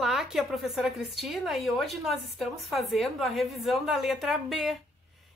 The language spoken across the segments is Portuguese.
Olá, aqui é a professora Cristina e hoje nós estamos fazendo a revisão da letra B.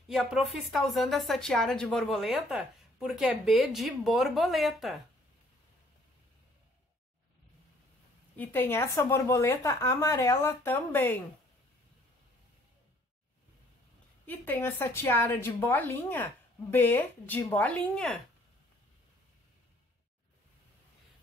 E a prof está usando essa tiara de borboleta porque é B de borboleta. E tem essa borboleta amarela também. E tem essa tiara de bolinha, B de bolinha.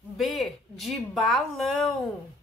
B de balão.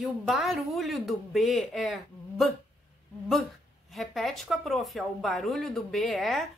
E o barulho do B é B, B. Repete com a prof, ó. O barulho do B é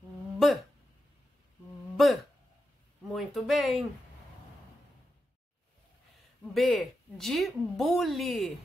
B, B. Muito bem. B de bule.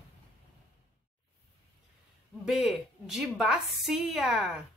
B de bacia.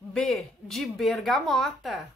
B de bergamota.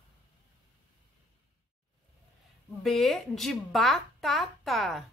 B de batata.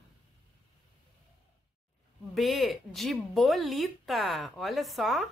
B de bolita. Olha só.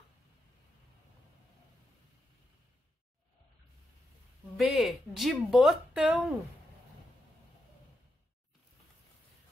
B de botão.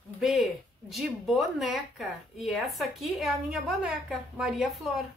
B de boneca. E essa aqui é a minha boneca, Maria Flor.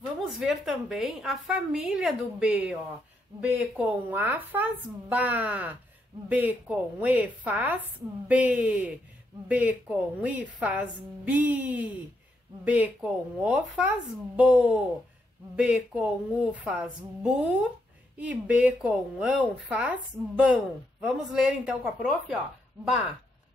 Vamos ver também a família do B, ó. B com A faz ba. B com E faz B. B com I faz bi. B com O faz bo. B com U faz bu. E B com ão faz bão. Vamos ler então com a prof, ó. Ba,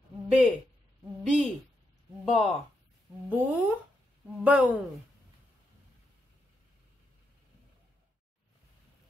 B, bi, bo, bu, bão.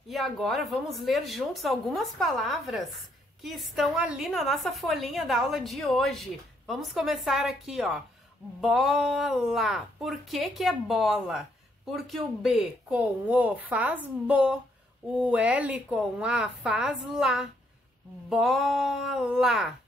E agora vamos ler juntos algumas palavras que estão ali na nossa folhinha da aula de hoje. Vamos começar aqui, ó. Bola. Por que que é bola? Porque o B com O faz bo, o L com A faz lá. Bola.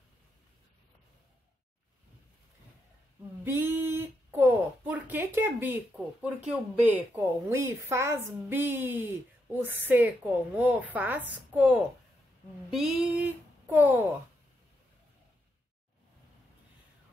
Bico. Por que que é bico? Porque o B com I faz bi. O C com O faz co. Bico.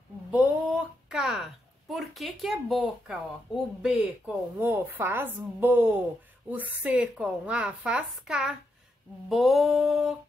Boca. Por que que é boca, ó? O B com O faz bo. O C com A faz K. Boca.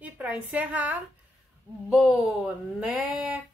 E para encerrar, boneca.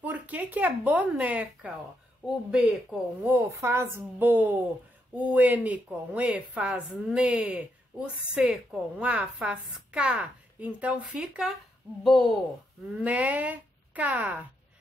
Por que que é boneca, ó? O B com O faz bo, o N com E faz ne, o C com A faz K. Então fica boneca.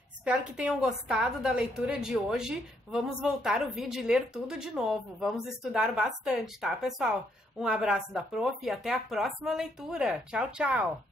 Espero que tenham gostado da leitura de hoje. Vamos voltar o vídeo e ler tudo de novo. Vamos estudar bastante, tá, pessoal? Um abraço da prof e até a próxima leitura. Tchau, tchau!